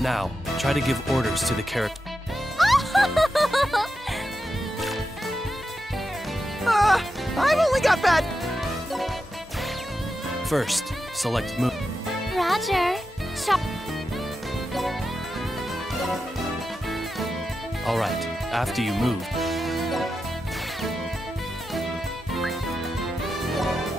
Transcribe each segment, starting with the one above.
Now, try to give orders to the character. Ah, I've only got bad. First, select move. Roger. Shop. Alright, after you move,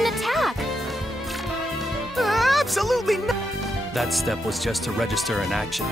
didn't attack. Absolutely not. that step was just to register an action.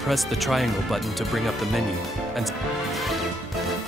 Press the triangle button to bring up the menu, and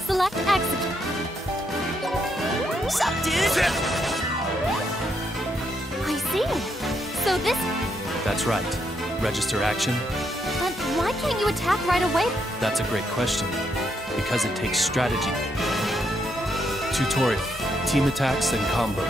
Select execute. Sup, dude? I see. So this. that's right. Register action? But why can't you attack right away? That's a great question. Because it takes strategy. Tutorial. Team attacks and combo.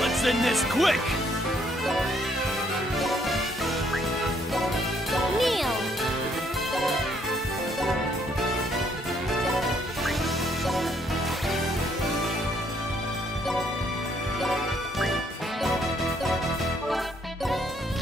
Let's end this quick! Kneel.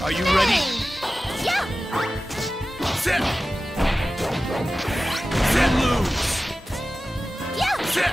Are you ready? Yeah. Sit! Sit Yeah.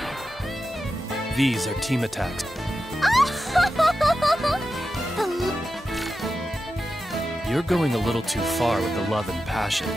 Sit! These are team attacks. You're going a little too far with the love and passion.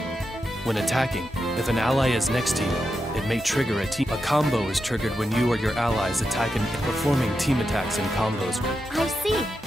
When attacking, if an ally is next to you, it may trigger a team. A combo is triggered when you or your allies attack and performing team attacks and combos. I see.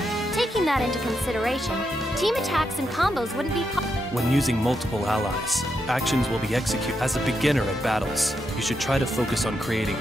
Taking that into consideration, team attacks and combos wouldn't be po- When using multiple allies, actions will be executed. As a beginner at battles, you should try to focus on creating.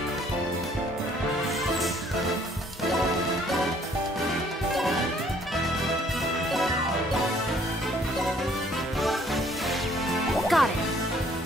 Got it.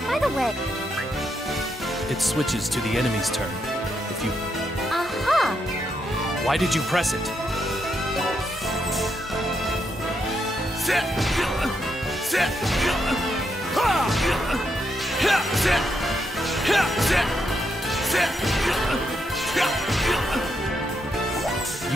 By the way, It switches to the enemy's turn. If you. aha! Why did you press it? You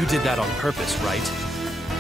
did that on purpose, right?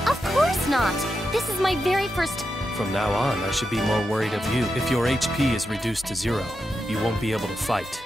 Of course not. This is my very first. From now on, I should be more worried of you. If your HP is reduced to zero, you won't be able to fight.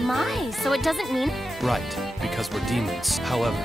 My, so it doesn't mean. Right, because we're demons. However,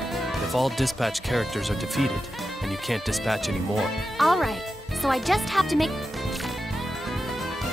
if all dispatch characters are defeated, and you can't dispatch anymore, Alright, so I just have to make.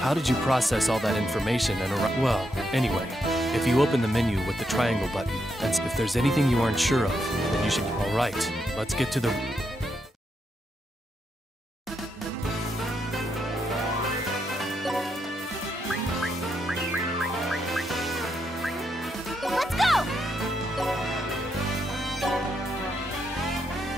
how did you process all that information and arri- Well, anyway, if you open the menu with the triangle button, and if there's anything you aren't sure of, then you should. Alright, let's get to the.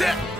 Yeah! Sit!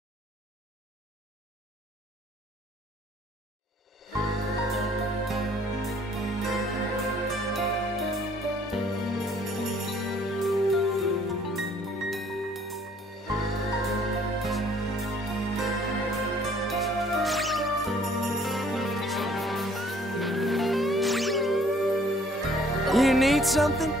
Need something?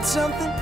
Need something?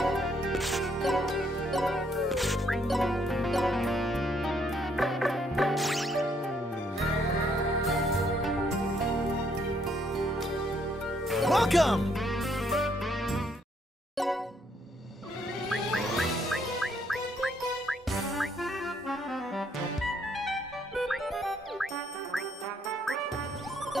Where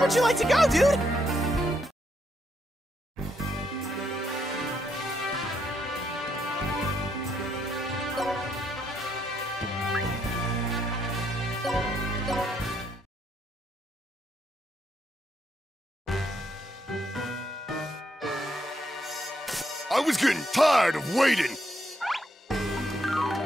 would you like to go, dude? I was getting tired of waiting.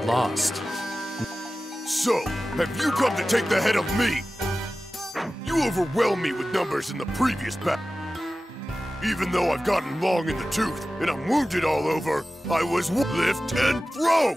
Lost. So, have you come to take the head of me? You overwhelmed me with numbers in the previous battle. Even though I've gotten long in the tooth and I'm wounded all over, I was lift and throw.